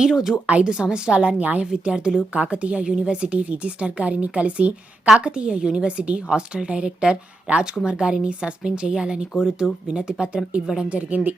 ఈ రోజు ఐదు సంవత్సరాల న్యాయ విద్యార్థులు కాకతీయ యూనివర్సిటీ రిజిస్టర్ గారిని కలిసి Kakatiya university hostel director Raj Kumar గారిని సస్పెండ్ చేయాలని కోరుతూ వినతిపత్రం ఇవ్వడం జరిగింది.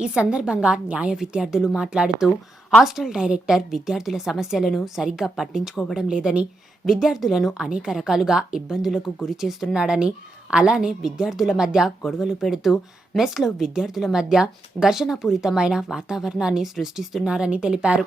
ఈ సందర్భంగా న్యాయ విద్యార్థులు మాట్లాడుతూ హాస్టల్ డైరెక్టర్ విద్యార్థుల సమస్యలను సరిగ్గా పట్టించుకోవడం లేదని విద్యార్థులను అనేక రకాలుగా ఇబ్బందులకు గురి చేస్తున్నాడని అలానే విద్యార్థుల మధ్య గొడవలు పెడుతూ మెస్లో విద్యార్థుల మధ్య ఘర్షణపూరితమైన వాతావరణాన్ని సృష్టిస్తున్నారని తెలిపారు.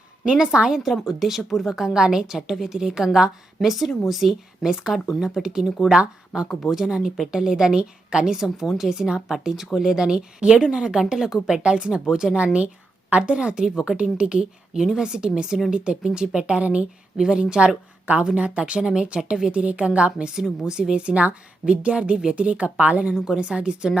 నిన్న సాయంత్రం ఉద్దేశపూర్వకంగానే చట్ట వ్యతిరేకంగా మెస్సును మూసి మెస్ కార్డ్ ఉన్నప్పటికీ కూడా మాకు భోజనాన్ని పెట్టలేదని కనీసం ఫోన్ చేసినా పట్టించుకోలేదని ఏడున్నర గంటలకు పెట్టాల్సిన భోజనాన్ని అర్ధరాత్రి ఒకటింటికి యూనివర్సిటీ మెస్సు నుండి తెప్పించి పెట్టారని వివరించారు. కావున తక్షణమే చట్ట వ్యతిరేకంగా మెస్సును మూసివేసిన విద్యార్థి వ్యతిరేక పాలనను కొనసాగిస్తున్న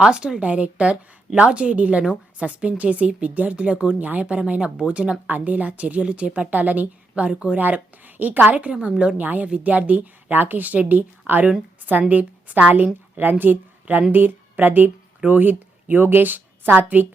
హాస్టల్ డైరెక్టర్ లాజేడీలను సస్పెండ్ చేసి విద్యార్థులకు న్యాయపరమైన భోజనం అందేలా చర్యలు చేపట్టాలని వారు కోరారు. ఈ కార్యక్రమంలో న్యాయ విద్యార్థి రాకేష్ రెడ్డి అరుణ్ సందీప్ స్టాలిన్ రంజిత్ రంధీర్ ప్రదీప్ రోహిత్ యోగేష్ సాత్విక్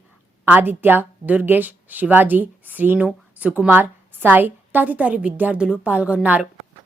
ఆదిత్య దుర్గేష్ శివాజీ శ్రీను సుకుమార్ సాయి తదితర విద్యార్థులు పాల్గొన్నారు.